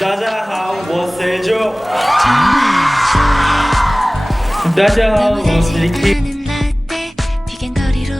大家好，我是 Joe。大家好，我是 Kim。 나는 라떼 비경거리로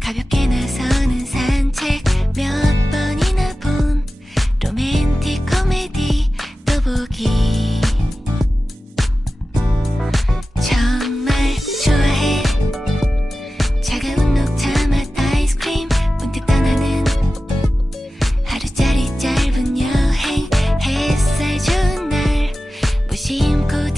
가볍게 나서는 산책 몇 번이나 본 로맨틱 코미디 또 보기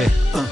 좋아해 응.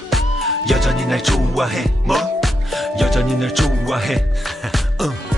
여전히 날 좋아해 뭐 여전히 날 좋아해 응. 어.